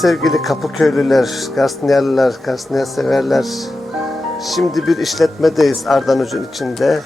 Sevgili Kapıköylüler, Garsniyerliler, Garsniyer severler. Şimdi bir işletmedeyiz Ardanuc'un içinde.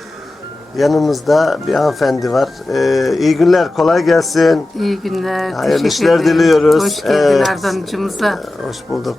Yanımızda bir hanımefendi var. Ee, iyi günler, kolay gelsin. İyi günler. Hayırlı teşekkür işler ederim. diliyoruz. Hoş geldin Evet. Ardancımıza. Hoş bulduk.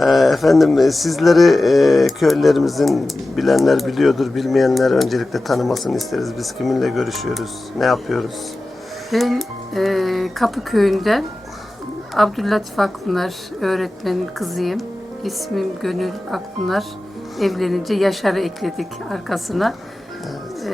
Ee, efendim sizleri e, köylülerimizin bilenler biliyordur, bilmeyenler öncelikle tanımasını isteriz. Biz kiminle görüşüyoruz, ne yapıyoruz? Ben e, Kapıköy'ünden Abdüllatif Akpınar öğretmenin kızıyım. İsmim Gönül Akpınar. Evlenince Yaşar'ı ekledik arkasına.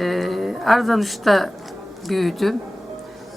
E, Ardanuş'ta büyüdüm.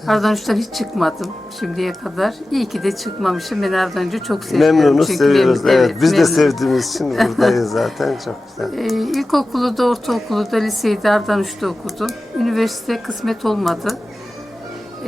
Ardanuş'tan hiç çıkmadım şimdiye kadar. İyi ki de çıkmamışım. Ben Ardanuç'u çok seviyorum. Memnunuz, Çünkü seviyoruz. benim- evet, biz de memnunum. sevdiğimiz için buradayız zaten. Çok güzel. Ee, İlkokulu da, ortaokulu da, liseyi de Ardanuş'ta okudum. Üniversite kısmet olmadı.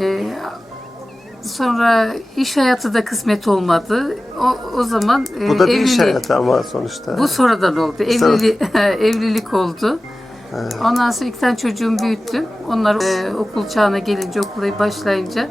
Ee, sonra iş hayatı da kısmet olmadı. O, o zaman e, Bu da bir iş evliliği- hayatı ama sonuçta. Bu sonradan oldu. Evlili, evlilik oldu. Ondan sonra iki tane çocuğumu büyüttüm. Onlar e, okul çağına gelince, okula başlayınca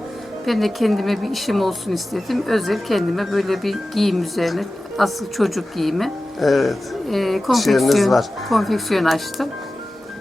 ben de kendime bir işim olsun istedim. Özel kendime böyle bir giyim üzerine, asıl çocuk giyimi Evet. e, konfeksiyon, var. konfeksiyon açtım.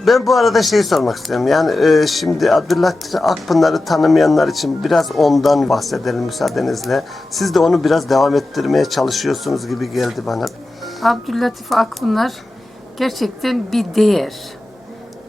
Ben bu arada şeyi sormak istiyorum. Yani e, şimdi Abdullah Akpınar'ı tanımayanlar için biraz ondan bahsedelim müsaadenizle. Siz de onu biraz devam ettirmeye çalışıyorsunuz gibi geldi bana. Abdüllatif Akpınar gerçekten bir değer.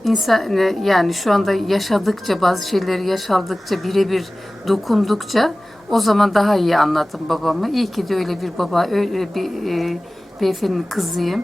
İnsan yani şu anda yaşadıkça bazı şeyleri yaşaldıkça birebir dokundukça o zaman daha iyi anladım babamı. İyi ki de öyle bir baba, öyle bir e, beyefendinin kızıyım.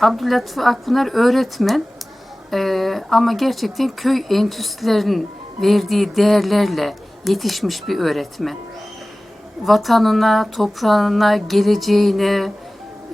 Abdüllatif Akpınar öğretmen e, ama gerçekten köy enstitülerinin verdiği değerlerle yetişmiş bir öğretmen vatanına, toprağına, geleceğine,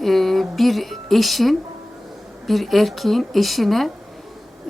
e, bir eşin, bir erkeğin eşine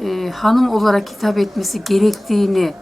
e, hanım olarak hitap etmesi gerektiğini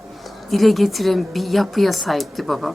dile getiren bir yapıya sahipti babam.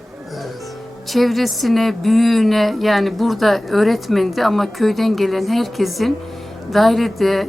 Çevresine, büyüğüne yani burada öğretmendi ama köyden gelen herkesin dairede,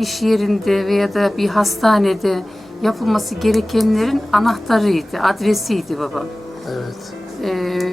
iş yerinde veya da bir hastanede yapılması gerekenlerin anahtarıydı, adresiydi babam. Evet. Ee,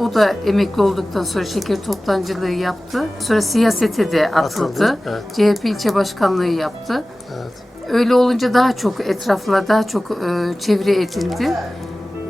o da emekli olduktan sonra şeker toptancılığı yaptı. Sonra siyasete de atıldı. Atıldı, evet. CHP ilçe başkanlığı yaptı. Evet. Öyle olunca daha çok etrafla daha çok e, çevre edindi.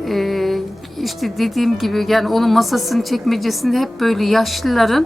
E, işte dediğim gibi yani onun masasının çekmecesinde hep böyle yaşlıların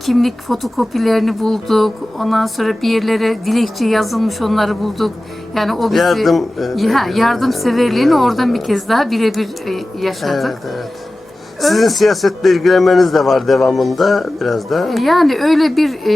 kimlik fotokopilerini bulduk. Ondan sonra bir yerlere dilekçe yazılmış onları bulduk. Yani o bizi Yardım, e, ya, yardımseverliğini oradan bir kez daha birebir e, yaşadık. Evet, evet. Sizin siyasetle ilgilenmeniz de var devamında biraz da. Yani öyle bir e,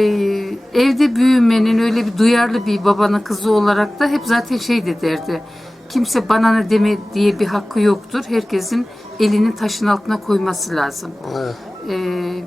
evde büyümenin öyle bir duyarlı bir babanın kızı olarak da hep zaten şey de derdi. Kimse bana ne deme diye bir hakkı yoktur. Herkesin elini taşın altına koyması lazım. Evet. E,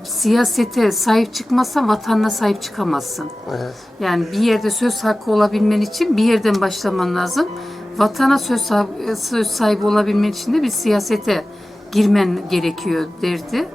siyasete sahip çıkmazsan vatanına sahip çıkamazsın. Evet. Yani bir yerde söz hakkı olabilmen için bir yerden başlaman lazım. Vatana söz sahibi, söz sahibi olabilmen için de bir siyasete girmen gerekiyor derdi.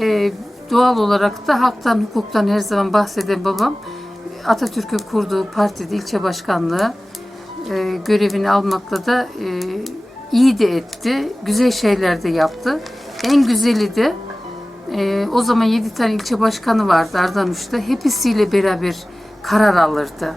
Ee, doğal olarak da haktan, hukuktan her zaman bahseden babam Atatürk'ün kurduğu partide ilçe başkanlığı e, görevini almakla da e, iyi de etti. Güzel şeyler de yaptı. En güzeli de e, o zaman 7 tane ilçe başkanı vardı Ardanuş'ta. Hepsiyle beraber karar alırdı.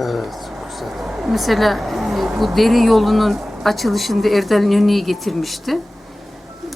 Evet. Güzel. Mesela e, bu dere yolunun açılışında Erdal İnönü'yü getirmişti.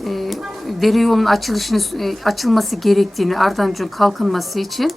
E, dere yolunun açılışını e, açılması gerektiğini, Ardancık'ın kalkınması için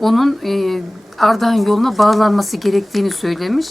onun e, Ardahan yoluna bağlanması gerektiğini söylemiş.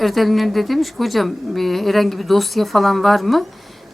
Erdal İnönü de demiş ki hocam e, herhangi bir dosya falan var mı?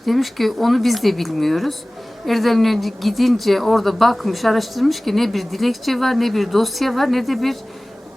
Demiş ki onu biz de bilmiyoruz. İnönü gidince orada bakmış, araştırmış ki ne bir dilekçe var, ne bir dosya var, ne de bir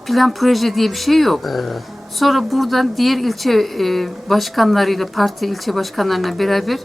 plan proje diye bir şey yok. Evet. Sonra buradan diğer ilçe e, başkanlarıyla, parti ilçe başkanlarına beraber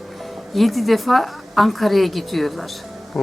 yedi defa Ankara'ya gidiyorlar. Hmm,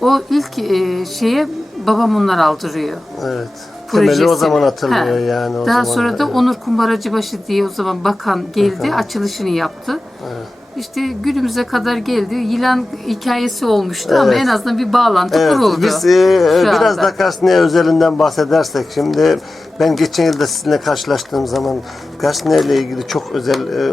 O ilk e, şeye babam onlar aldırıyor. evet. Temeli o projesini. zaman atılıyor Ha. yani. O Daha zaman, sonra da evet. Onur Kumbaracıbaşı diye o zaman bakan geldi, açılışını yaptı. Evet. İşte günümüze kadar geldi. Yılan hikayesi olmuştu ama Evet. en azından bir bağlantı Evet, kuruldu. biz e, şu biraz anda. da Garsniye özelinden bahsedersek şimdi ben geçen yılda sizinle karşılaştığım zaman Garsniye ile ilgili çok özel e,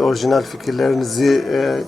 orijinal fikirlerinizi e,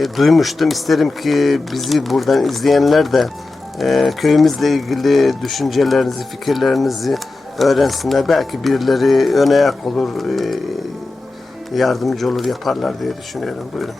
e, duymuştum. İsterim ki bizi buradan izleyenler de e, köyümüzle ilgili düşüncelerinizi, fikirlerinizi öğrensinler. Belki birileri öne ayak olur, e, yardımcı olur, yaparlar diye düşünüyorum. Buyurun.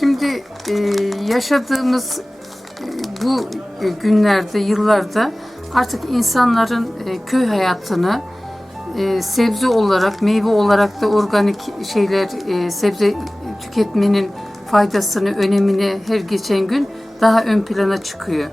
Şimdi e, yaşadığımız e, bu e, günlerde, yıllarda artık insanların e, köy hayatını e, sebze olarak, meyve olarak da organik şeyler, e, sebze tüketmenin faydasını, önemini her geçen gün daha ön plana çıkıyor.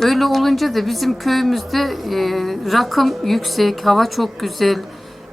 Öyle olunca da bizim köyümüzde e, rakım yüksek, hava çok güzel,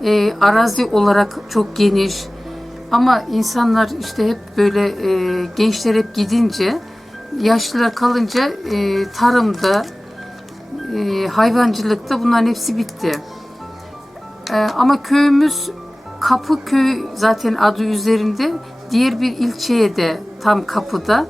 e, arazi olarak çok geniş. Ama insanlar işte hep böyle e, gençler hep gidince, yaşlılar kalınca e, tarımda, e, hayvancılıkta bunların hepsi bitti. E, ama köyümüz Kapıköy zaten adı üzerinde. Diğer bir ilçeye de tam kapıda.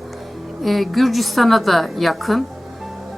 E, Gürcistan'a da yakın.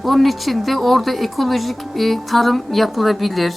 Onun için de orada ekolojik e, tarım yapılabilir.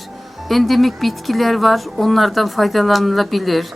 Endemik bitkiler var, onlardan faydalanılabilir.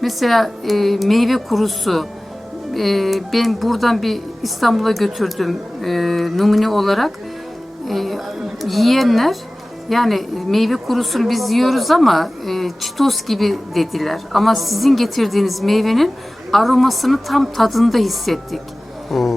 Mesela e, meyve kurusu, e, ben buradan bir İstanbul'a götürdüm e, numune olarak. E, yiyenler yani meyve kurusunu biz yiyoruz ama e, çitos gibi dediler. Ama sizin getirdiğiniz meyvenin aromasını tam tadında hissettik.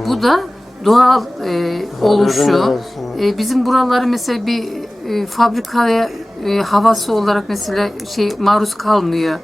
Bu da doğal e, oluşu. E, bizim buraları mesela bir e, fabrikaya e, havası olarak mesela şey maruz kalmıyor.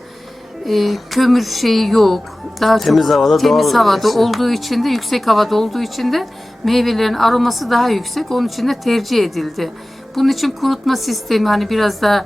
E, kömür şeyi yok. Daha Temiz çok havada, temiz doğal havada şey. olduğu için de yüksek havada olduğu için de meyvelerin aroması daha yüksek. Onun için de tercih edildi. Bunun için kurutma sistemi hani biraz daha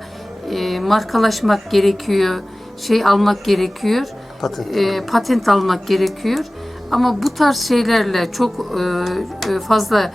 e, markalaşmak gerekiyor. Şey almak gerekiyor. Patent. E, patent almak gerekiyor. Ama bu tarz şeylerle çok e, e, fazla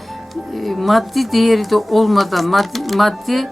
e, maddi değeri de olmadan maddi, maddi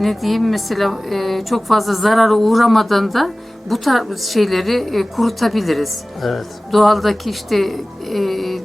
ne diyeyim mesela e, çok fazla zarara uğramadan da bu tarz şeyleri e, kurutabiliriz. Evet. Doğaldaki işte e,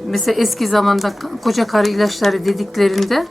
mesela eski zamanda koca karı ilaçları dediklerinde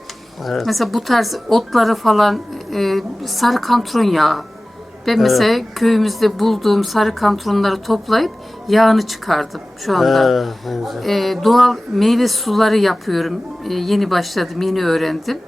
Evet. mesela bu tarz otları falan e, sarı kantron yağı. Ben mesela köyümüzde bulduğum sarı kantronları toplayıp yağını çıkardım şu anda. Güzel. E, doğal meyve suları yapıyorum. E, yeni başladım, yeni öğrendim.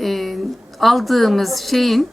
E, aldığımız şeyin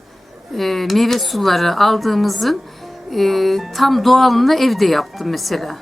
e, meyve suları aldığımızın e, tam doğalını evde yaptım mesela.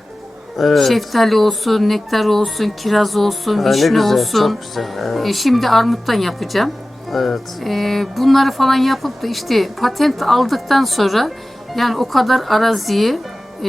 Evet. Şeftali olsun, nektar olsun, kiraz olsun, Ha, ne vişne güzel, olsun. çok güzel. Evet. E, şimdi armuttan yapacağım. evet. E, bunları falan yapıp da işte patent aldıktan sonra yani o kadar araziyi e,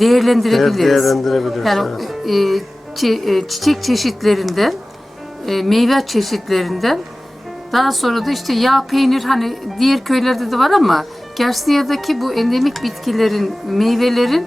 değerlendirebiliriz. Değerlendirebiliriz. Yani evet. e, çi- e, çiçek çeşitlerinden, e, meyve çeşitlerinden, daha sonra da işte yağ peynir hani diğer köylerde de var ama Gersniya'daki bu endemik bitkilerin, meyvelerin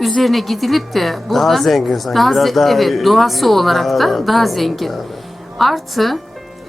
üzerine gidilip de buradan daha zengin sanki. daha biraz ze- daha evet doğası olarak da daha, daha- zengin. daha- Artı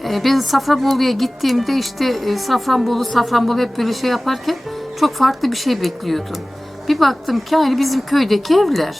e, ben Safranbolu'ya gittiğimde işte e, Safranbolu Safranbolu hep böyle şey yaparken çok farklı bir şey bekliyordum. Bir baktım ki aynı bizim köydeki evler.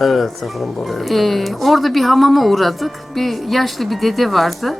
Evet, Safranbolu. Ee, orada bir hamama uğradık. Bir yaşlı bir dede vardı.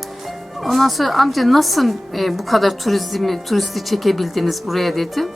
Ondan sonra amca nasıl e, bu kadar turizmi turisti çekebildiniz buraya dedi.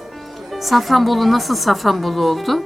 Safranbolu nasıl Safranbolu oldu?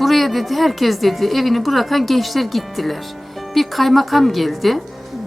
Buraya dedi herkes dedi evini bırakan gençler gittiler. Bir kaymakam geldi.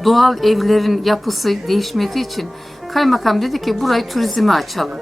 Doğal evlerin yapısı değişmediği için kaymakam dedi ki burayı turizme açalım.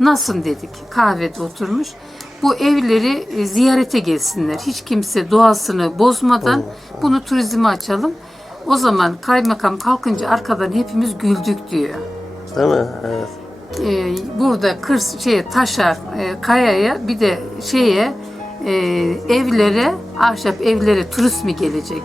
Nasıl dedik? Kahvede oturmuş. Bu evleri e, ziyarete gelsinler. Hiç kimse doğasını bozmadan bunu turizme açalım. O zaman kaymakam kalkınca arkadan hepimiz güldük diyor. Değil mi? Evet. Ee, burada kır şeye taşar e, kayaya bir de şeye e, evlere ahşap evlere turist mi gelecek?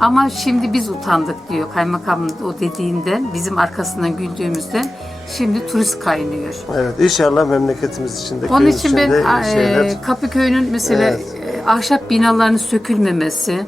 Ama şimdi biz utandık diyor kaymakamın o dediğinden bizim arkasından güldüğümüzden şimdi turist kaynıyor. Evet. İnşallah memleketimiz için de Onun için ben e, şeyler Kapıköy'ün mesela Evet. e, ahşap binaların sökülmemesi,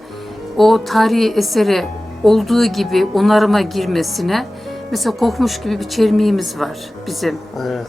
o tarihi esere olduğu gibi onarıma girmesine mesela kokmuş gibi bir çermiğimiz var bizim. Evet.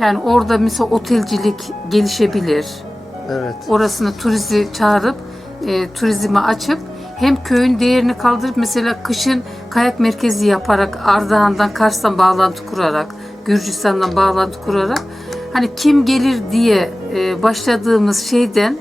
Yani orada mesela otelcilik gelişebilir. Evet. Orasını turizi çağırıp e, turizme açıp hem köyün değerini kaldırıp mesela kışın kayak merkezi yaparak Ardahan'dan Kars'tan bağlantı kurarak Gürcistan'dan bağlantı kurarak hani kim gelir diye e, başladığımız şeyden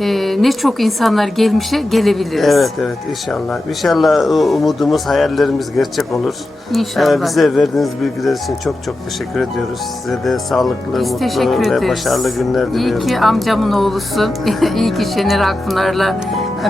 e, ne çok insanlar gelmişe gelebiliriz. Evet evet inşallah. İnşallah umudumuz, hayallerimiz gerçek olur. İnşallah. Ee, bize verdiğiniz bilgiler için çok çok teşekkür ediyoruz. Size de sağlıklı, Biz mutlu ve başarılı günler İyi diliyorum. ki amcamın oğlusun. İyi ki Şener Akpınar'la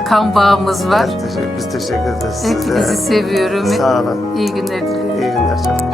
kan bağımız var. Evet, teşekkür- biz teşekkür ederiz. Hepinizi Size seviyorum. sağ olun. İyi günler diliyorum. İyi günler. canım.